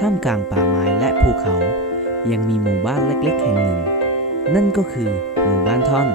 ท่ามกลางป่าไม้และภูเขา ยังมีหมู่บ้านเล็กๆ แห่งหนึ่ง นั่นก็คือหมู่บ้านท่อน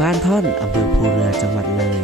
บ้านท่อนอำเภอภูเรือจังหวัดเลย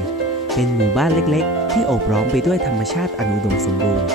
เป็นหมู่บ้านเล็กๆ ที่โอบล้อมไปด้วยธรรมชาติอันอุดมสมบูรณ์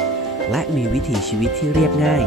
และมีวิถีชีวิตที่เรียบง่าย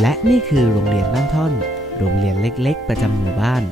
และนี่คือโรงเรียนบ้านท่อน โรงเรียนเล็ก ๆ ประจำหมู่บ้าน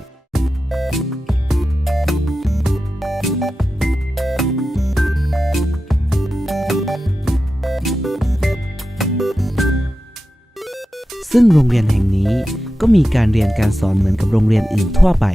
ซึ่งโรงเรียนแห่งนี้ก็มีการเรียนการสอนเหมือนกับโรงเรียนอื่นทั่วไป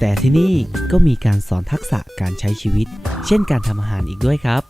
แต่ที่นี่ก็มีการสอนทักษะการใช้ชีวิต เช่นการทำอาหารอีกด้วยครับ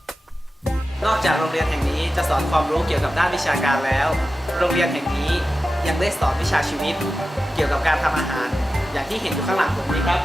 นอกจากโรงเรียนแห่งนี้จะสอนความรู้เกี่ยวกับด้านวิชาการแล้ว โรงเรียนแห่งนี้ยังได้สอนวิชาชีวิต เกี่ยวกับการทำอาหาร อย่างที่เห็นอยู่ข้างหลังผมนี้ครับ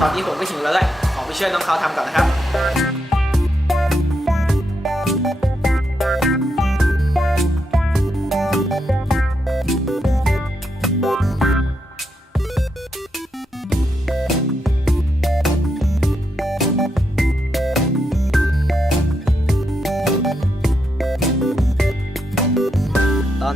ตอนนี้ผมก็หิวแล้วด้วยขอไปช่วยน้องเขาทำก่อนนะครับ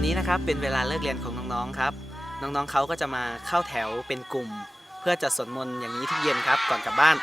อนนี้นะครับเป็นเวลาเลิกเรียนของน้องๆครับ น้องๆเขาก็จะมาเข้าแถวเป็นกลุ่ม เพื่อจะสวดมนต์อย่างนี้ทุกเย็นครับก่อนกลับบ้าน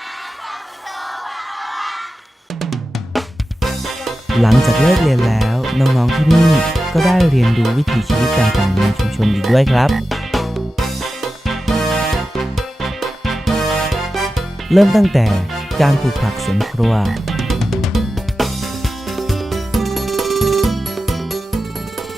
หลังจากเลิกเรียนแล้วน้องๆที่นี่ก็ได้เรียนรู้วิถีชีวิตต่างๆในชุมชนอีกด้วยครับ เริ่มตั้งแต่การปลูกผักสวนครัว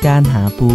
การหาปู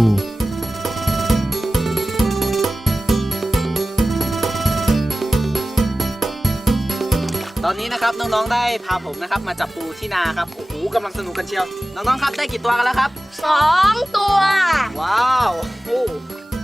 ตอนนี้นะครับน้องๆได้พาผมนะครับมาจับปูที่นาครับโอ้โหกำลังสนุกกันเชียว น้องๆครับได้กี่ตัวกันแล้วครับ สองตัว ว้าวโอ้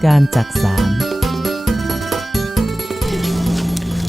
การจักสาร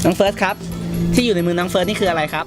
น้องเฟิร์สครับ ที่อยู่ในมือน้องเฟิร์สนี่คืออะไรครับ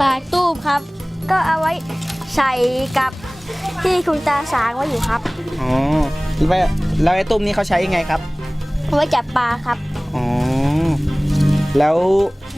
ปากตู้มครับ ก็เอาไว้ใส่กับ ที่คุณตาสางไว้อยู่ครับอ๋อแล้วแล้วไอ้ตุ้มนี่เขาใช้ยังไงครับ เอาไว้จับปลาครับ อ๋อ แล้ว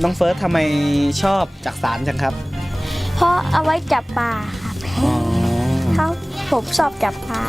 น้องเฟิร์สทำไมชอบจักสารจังครับ เพราะเอาไว้จับปลาครับอ๋อ เขาผมชอบจับปลา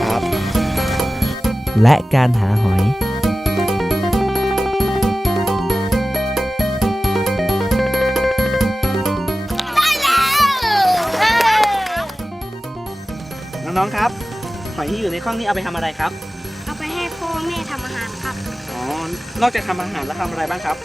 ครับ และการหาหอย น้องๆครับ หอยที่อยู่ในข้องนี้เอาไปทำอะไรครับ เอาไปให้พ่อแม่ทำอาหารครับ อ๋อ นอกจากทำอาหารแล้วทำอะไรบ้างครับ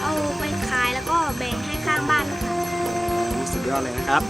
เอาไปขายแล้วก็แบ่งให้ข้างบ้านครับสุดยอดเลยนะครับ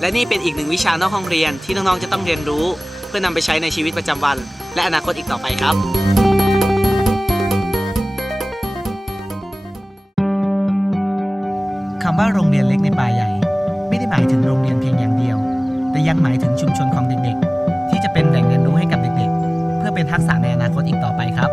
และนี่เป็นอีกหนึ่งวิชานอกห้องเรียนที่น้องๆจะต้องเรียนรู้ เพื่อนำไปใช้ในชีวิตประจำวัน และอนาคตอีกต่อไปครับ คำว่าโรงเรียนเล็กในป่าใหญ่ ไม่ได้หมายถึงโรงเรียนเพียงอย่างเดียว แต่ยังหมายถึงชุมชนของเด็กๆ ที่จะเป็นแหล่งเรียนรู้ให้กับเด็กๆ เพื่อเป็นทักษะในอนาคตอีกต่อไปครับ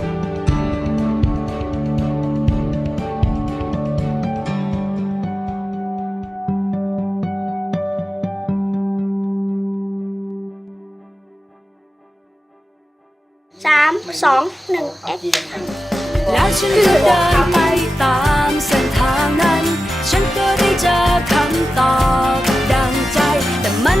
สามสองหนึ่งเอ็ก และฉันก็เดินไปตามเส้นทางนั้น ฉันก็ได้เจอคำตอบดังใจแต่มัน